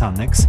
Sanex.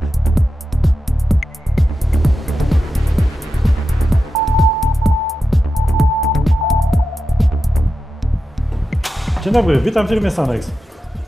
Dzień dobry, witam w firmie Sanex.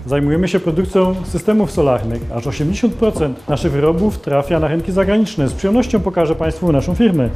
Zajmujemy się produkcją systemów solarnych. Aż 80% naszych wyrobów trafia na rynki zagraniczne. Z przyjemnością pokażę Państwu naszą firmę.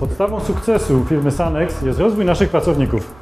Podstawą sukcesu firmy Sanex jest rozwój naszych pracowników.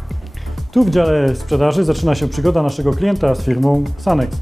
Tu w dziale sprzedaży zaczyna się przygoda naszego klienta z firmą Sanex.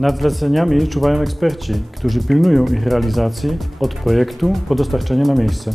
Nad zleceniami czuwają eksperci, którzy pilnują ich realizacji od projektu po dostarczenie na miejsce.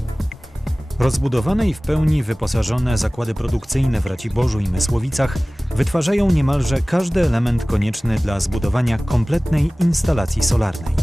Rozbudowane i w pełni wyposażone zakłady produkcyjne w Raciborzu i Mysłowicach wytwarzają niemalże każdy element konieczny dla zbudowania kompletnej instalacji solarnej.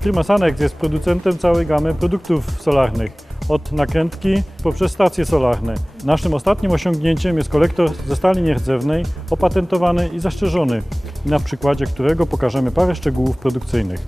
Firma Sanex jest producentem całej gamy produktów solarnych, od nakrętki poprzez stacje solarne. Naszym ostatnim osiągnięciem jest kolektor ze stali nierdzewnej, opatentowany i zastrzeżony, na przykładzie którego pokażemy parę szczegółów produkcyjnych.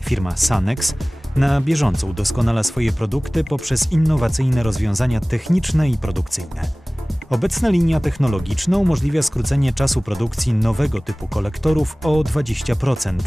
Firma Sanex na bieżąco udoskonala swoje produkty poprzez innowacyjne rozwiązania techniczne i produkcyjne. Obecna linia technologiczna umożliwia skrócenie czasu produkcji nowego typu kolektorów o 20%,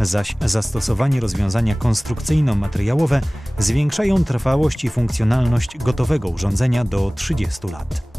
zaś zastosowanie rozwiązania konstrukcyjno-materiałowe zwiększają trwałość i funkcjonalność gotowego urządzenia do 30 lat.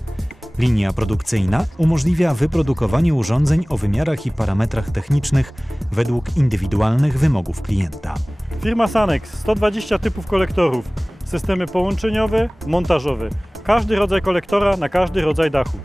Linia produkcyjna umożliwia wyprodukowanie urządzeń o wymiarach i parametrach technicznych według indywidualnych wymogów klienta. Firma Sanex 120 typów kolektorów, systemy połączeniowe, montażowe. Każdy rodzaj kolektora na każdy rodzaj dachu.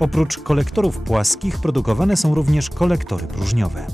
Oprócz kolektorów płaskich produkowane są również kolektory próżniowe.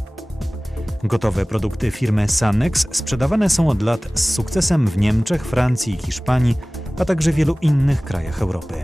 Gotowe produkty firmy Sanex sprzedawane są od lat z sukcesem w Niemczech, Francji i Hiszpanii, a także wielu innych krajach Europy.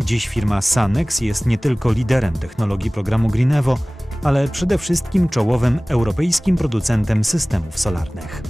Dziś firma Sanex jest nie tylko liderem technologii programu Greenevo, ale przede wszystkim czołowym europejskim producentem systemów solarnych.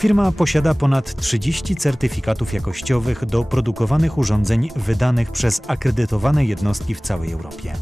Firma posiada ponad 30 certyfikatów jakościowych do produkowanych urządzeń wydanych przez akredytowane jednostki w całej Europie.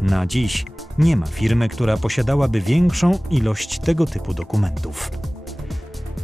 Na dziś nie ma firmy, która posiadałaby większą ilość tego typu dokumentów.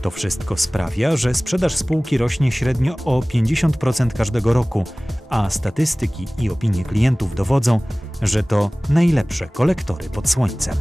To wszystko sprawia, że sprzedaż spółki rośnie średnio o 50% każdego roku, a statystyki i opinie klientów dowodzą, że to najlepsze kolektory pod słońcem.